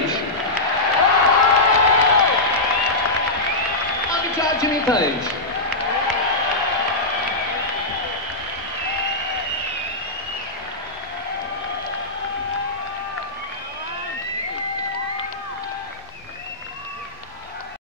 please. Page. On guitar, Jimmy Page.